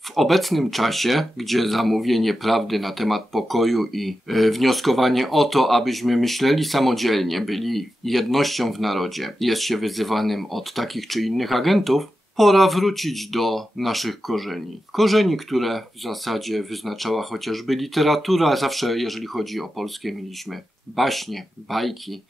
W obecnym czasie, gdzie zamówienie prawdy na temat pokoju i e, wnioskowanie o to, abyśmy myśleli samodzielnie, byli jednością w narodzie, jest się wyzywanym od takich czy innych agentów, pora wrócić do naszych korzeni. Korzeni, które w zasadzie wyznaczała chociażby literatura, zawsze jeżeli chodzi o polskie mieliśmy baśnie, bajki.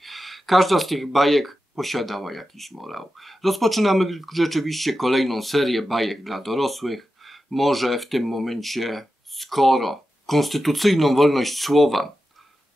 Każda z tych bajek posiadała jakiś morał. Rozpoczynamy rzeczywiście kolejną serię bajek dla dorosłych. Może w tym momencie, skoro konstytucyjną wolność słowa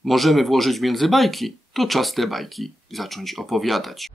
możemy włożyć między bajki, to czas te bajki zacząć opowiadać.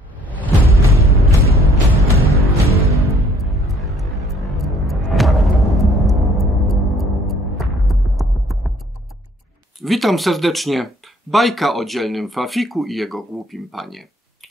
Witam serdecznie. Bajka o dzielnym Fafiku i jego głupim panie.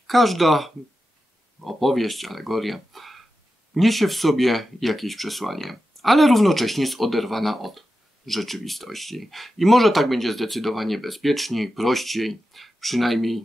Każda opowieść, alegoria niesie w sobie jakieś przesłanie, ale równocześnie jest oderwana od rzeczywistości. I może tak będzie zdecydowanie bezpieczniej, prościej, przynajmniej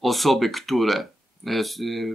osoby, które e,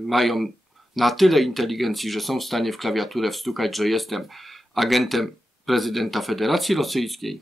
mają na tyle inteligencji, że są w stanie w klawiaturę wstukać, że jestem agentem prezydenta Federacji Rosyjskiej,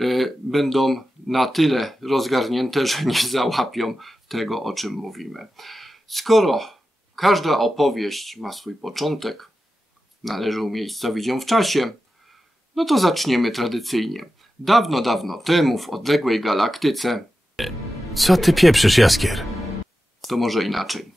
Y, będą na tyle rozgarnięte, że nie załapią tego, o czym mówimy. Skoro każda opowieść ma swój początek, należy umiejscowić ją w czasie, no to zaczniemy tradycyjnie. Dawno, dawno temu, w odległej galaktyce. Co ty pieprzysz, Jaskier? To może inaczej.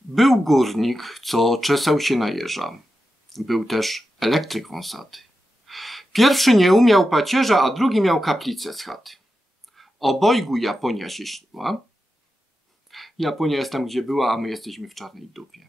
Był górnik, co czesał się na jeża. Był też elektryk wąsaty. Pierwszy nie umiał pacierza, a drugi miał kaplicę z chaty. Obojgu Japonia się śniła. Japonia jest tam, gdzie była, a my jesteśmy w czarnej dupie.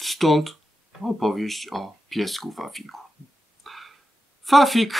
Stąd opowieść o piesku Fafiku. Fafik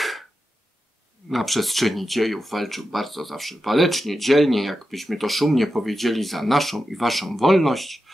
na przestrzeni dziejów walczył bardzo zawsze walecznie, dzielnie, jakbyśmy to szumnie powiedzieli, za naszą i waszą wolność.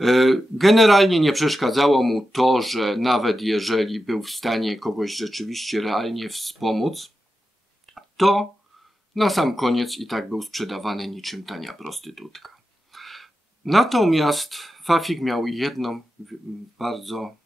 E, generalnie nie przeszkadzało mu to, że nawet jeżeli był w stanie kogoś rzeczywiście realnie wspomóc, to na sam koniec i tak był sprzedawany niczym tania prostytutka. Natomiast Fafik miał jedną bardzo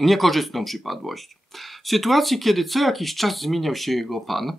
niekorzystną przypadłość. W sytuacji, kiedy co jakiś czas zmieniał się jego pan,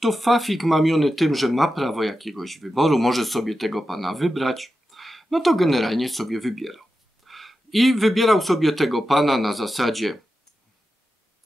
to Fafik mamiony tym, że ma prawo jakiegoś wyboru, może sobie tego pana wybrać, no to generalnie sobie wybierał. I wybierał sobie tego pana na zasadzie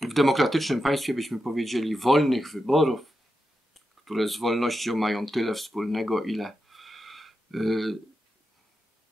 w demokratycznym państwie byśmy powiedzieli wolnych wyborów, które z wolnością mają tyle wspólnego, ile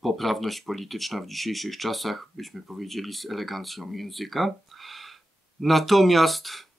poprawność polityczna w dzisiejszych czasach, byśmy powiedzieli z elegancją języka. Natomiast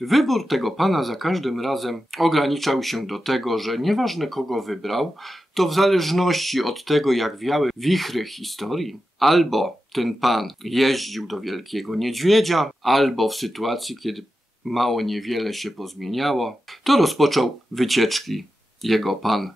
Wybór tego pana za każdym razem ograniczał się do tego, że nieważne kogo wybrał, to w zależności od tego, jak wiały wichry historii, albo ten pan jeździł do Wielkiego Niedźwiedzia, albo w sytuacji, kiedy mało niewiele się pozmieniało, to rozpoczął wycieczki jego pan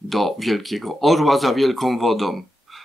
do Wielkiego Orła za Wielką Wodą,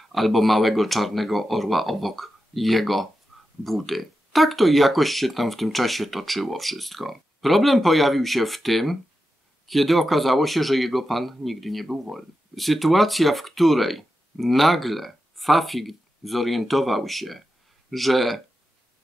albo małego czarnego orła obok jego budy. Tak to jakoś się tam w tym czasie toczyło wszystko. Problem pojawił się w tym, kiedy okazało się, że jego pan nigdy nie był wolny. Sytuacja, w której nagle Fafik zorientował się, że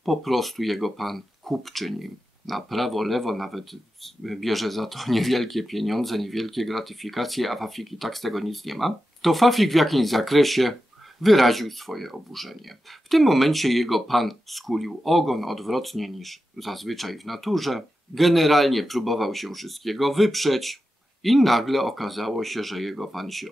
po prostu jego pan kupczy nim na prawo, lewo, nawet bierze za to niewielkie pieniądze, niewielkie gratyfikacje, a Fafik i tak z tego nic nie ma, to Fafik w jakimś zakresie wyraził swoje oburzenie. W tym momencie jego pan skulił ogon odwrotnie niż zazwyczaj w naturze. Generalnie próbował się wszystkiego wyprzeć i nagle okazało się, że jego pan się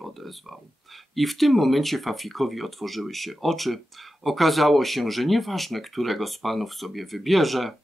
odezwał. I w tym momencie Fafikowi otworzyły się oczy. Okazało się, że nieważne, którego z panów sobie wybierze,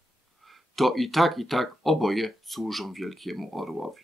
to i tak, i tak oboje służą wielkiemu orłowi.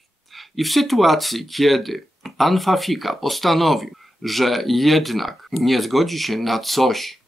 I w sytuacji, kiedy pan Fafika postanowił, że jednak nie zgodzi się na coś,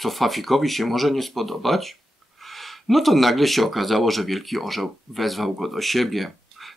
co Fafikowi się może nie spodobać, no to nagle się okazało, że Wielki Orzeł wezwał go do siebie.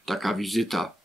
Taka wizyta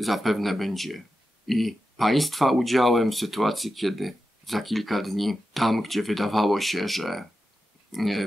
zapewne będzie i państwa udziałem w sytuacji, kiedy za kilka dni tam, gdzie wydawało się, że e,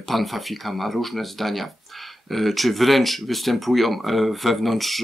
pan Fafika ma różne zdania, e, czy wręcz występują e, wewnątrz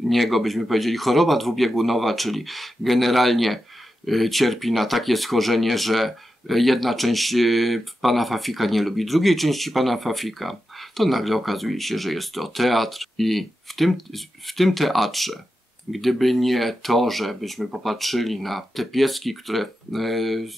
niego, byśmy powiedzieli, choroba dwubiegunowa, czyli generalnie Y, cierpi na takie schorzenie, że jedna część y, pana Fafika nie lubi drugiej części pana Fafika, to nagle okazuje się, że jest to teatr. I w tym, w tym teatrze Gdyby nie to, że byśmy popatrzyli na te pieski, które e,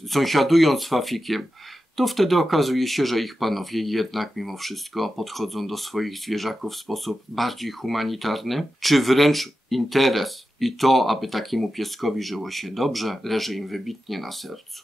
sąsiadują z Fafikiem, to wtedy okazuje się, że ich panowie jednak mimo wszystko podchodzą do swoich zwierzaków w sposób bardziej humanitarny, czy wręcz interes i to, aby takiemu pieskowi żyło się dobrze, leży im wybitnie na sercu.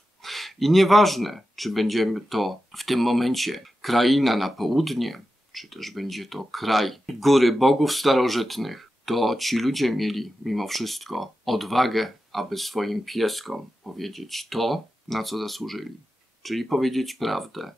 I nieważne, czy będziemy to w tym momencie kraina na południe, czy też będzie to kraj góry bogów starożytnych, to ci ludzie mieli mimo wszystko odwagę, aby swoim pieskom powiedzieć to, na co zasłużyli. Czyli powiedzieć prawdę.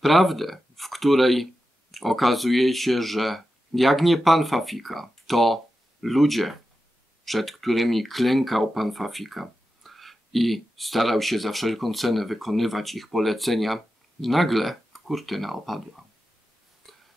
Prawdę, w której okazuje się, że jak nie pan Fafika, to ludzie, przed którymi klękał pan Fafika i starał się za wszelką cenę wykonywać ich polecenia, nagle kurtyna opadła.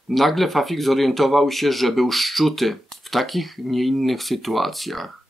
Nagle Fafik zorientował się, że był szczuty takich, nie innych sytuacjach.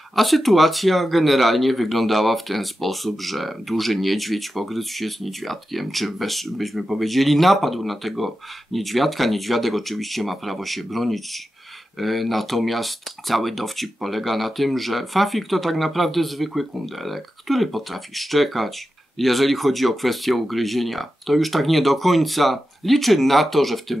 A sytuacja generalnie wyglądała w ten sposób, że duży niedźwiedź pogryzł się z niedźwiadkiem, czy bez, byśmy powiedzieli napadł na tego niedźwiadka. Niedźwiadek oczywiście ma prawo się bronić, e, Natomiast cały dowcip polega na tym, że Fafik to tak naprawdę zwykły kundelek, który potrafi szczekać. Jeżeli chodzi o kwestię ugryzienia, to już tak nie do końca. Liczy na to, że w tym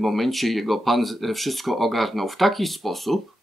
momencie jego pan wszystko ogarnął w taki sposób,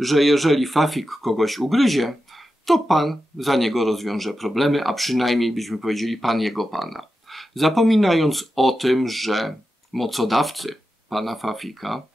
że jeżeli Fafik kogoś ugryzie, to pan za niego rozwiąże problemy, a przynajmniej byśmy powiedzieli pan jego pana. Zapominając o tym, że mocodawcy pana Fafika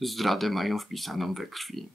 zdradę mają wpisaną we krwi.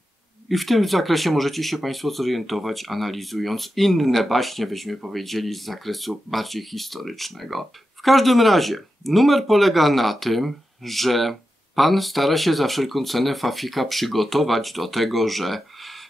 I w tym zakresie możecie się Państwo zorientować, analizując inne baśnie, byśmy powiedzieli, z zakresu bardziej historycznego. W każdym razie, numer polega na tym, że Pan stara się za wszelką cenę Fafika przygotować do tego, że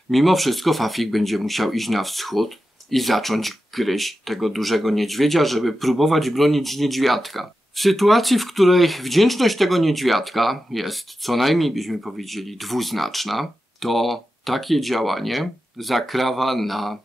mimo wszystko Fafik będzie musiał iść na wschód i zacząć gryźć tego dużego niedźwiedzia, żeby próbować bronić niedźwiadka. W sytuacji, w której wdzięczność tego niedźwiadka jest co najmniej, byśmy powiedzieli, dwuznaczna, to takie działanie zakrawa na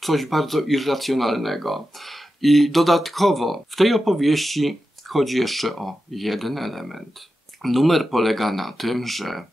coś bardzo irracjonalnego. I dodatkowo w tej opowieści chodzi jeszcze o jeden element. Numer polega na tym, że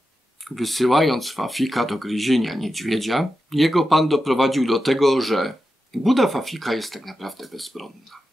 wysyłając Fafika do gryzienia niedźwiedzia, jego pan doprowadził do tego, że buda Fafika jest tak naprawdę bezbronna.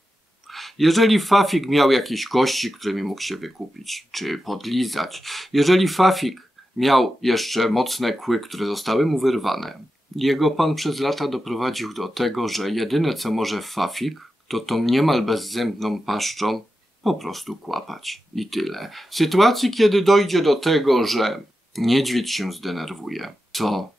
Jeżeli Fafik miał jakieś kości, którymi mógł się wykupić, czy podlizać, jeżeli Fafik miał jeszcze mocne kły, które zostały mu wyrwane, jego pan przez lata doprowadził do tego, że jedyne co może Fafik, to tą niemal bezzębną paszczą po prostu kłapać. I tyle. W sytuacji, kiedy dojdzie do tego, że niedźwiedź się zdenerwuje, co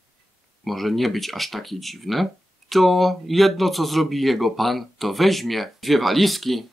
może nie być aż takie dziwne, to jedno, co zrobi jego pan, to weźmie dwie walizki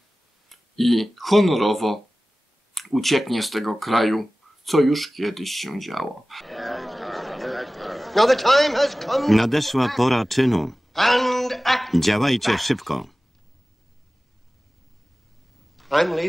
i honorowo ucieknie z tego kraju, co już kiedyś się działo. Nadeszła pora czynu. Działajcie szybko.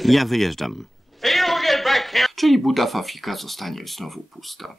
Ja wyjeżdżam. Czyli Buda Fafika zostanie znowu pusta.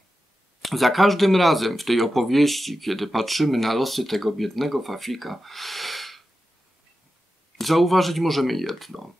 Za każdym razem w tej opowieści, kiedy patrzymy na losy tego biednego Fafika, zauważyć możemy jedno.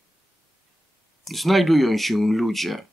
Znajdują się ludzie,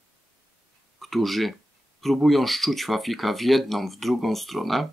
którzy próbują szczuć Fafika w jedną, w drugą stronę,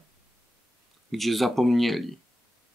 gdzie zapomnieli,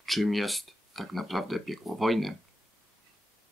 czym jest tak naprawdę piekło wojny,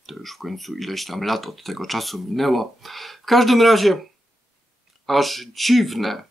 to już w końcu ileś tam lat od tego czasu minęło. W każdym razie, aż dziwne,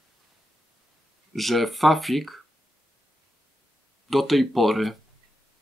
że Fafik do tej pory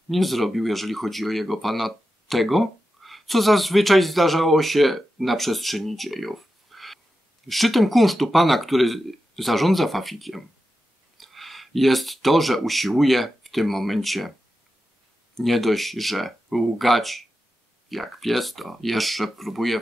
nie zrobił, jeżeli chodzi o jego pana, tego, co zazwyczaj zdarzało się na przestrzeni dziejów. Szczytem kunsztu pana, który zarządza Fafikiem, jest to, że usiłuje w tym momencie nie dość, że łgać jak pies, to jeszcze próbuje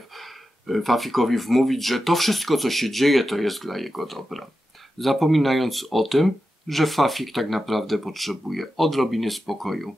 Fafikowi wmówić, że to wszystko, co się dzieje, to jest dla jego dobra. Zapominając o tym, że Fafik tak naprawdę potrzebuje odrobiny spokoju,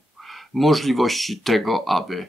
możliwości tego, aby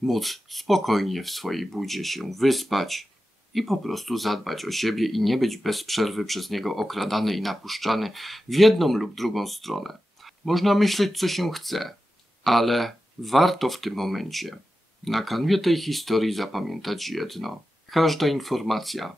móc spokojnie w swojej budzie się wyspać i po prostu zadbać o siebie i nie być bez przerwy przez niego okradany i napuszczany w jedną lub drugą stronę. Można myśleć, co się chce, ale warto w tym momencie na kanwie tej historii zapamiętać jedno. Każda informacja,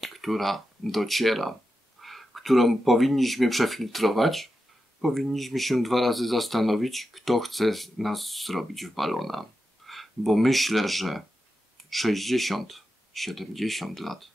która dociera, którą powinniśmy przefiltrować, powinniśmy się dwa razy zastanowić, kto chce nas zrobić w balona. Bo myślę, że 60-70 lat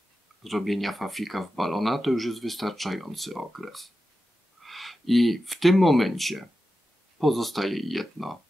zrobienia fafika w balona to już jest wystarczający okres. I w tym momencie pozostaje jedno.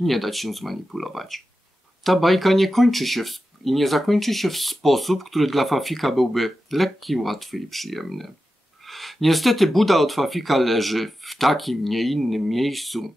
Nie dać się zmanipulować. Ta bajka nie kończy się w, i nie zakończy się w sposób, który dla Fafika byłby lekki, łatwy i przyjemny. Niestety Buda od Fafika leży w takim, nie innym miejscu,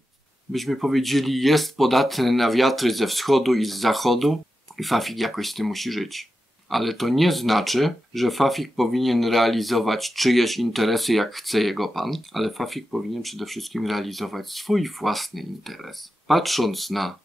byśmy powiedzieli, jest podatny na wiatry ze wschodu i z zachodu i Fafik jakoś z tym musi żyć. Ale to nie znaczy, że Fafik powinien realizować czyjeś interesy, jak chce jego pan, ale Fafik powinien przede wszystkim realizować swój własny interes. Patrząc na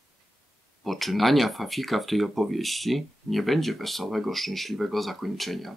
poczynania Fafika w tej opowieści, nie będzie wesołego, szczęśliwego zakończenia,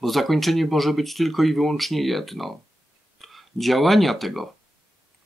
bo zakończenie może być tylko i wyłącznie jedno. Działania tego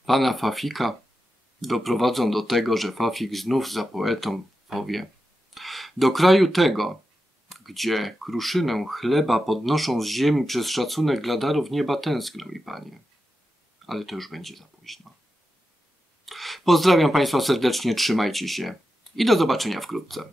pana Fafika doprowadzą do tego, że Fafik znów za poetą powie do kraju tego, gdzie kruszynę chleba podnoszą z ziemi przez szacunek dla darów nieba tęskno mi, panie. Ale to już będzie za późno. Pozdrawiam Państwa serdecznie, trzymajcie się i do zobaczenia wkrótce.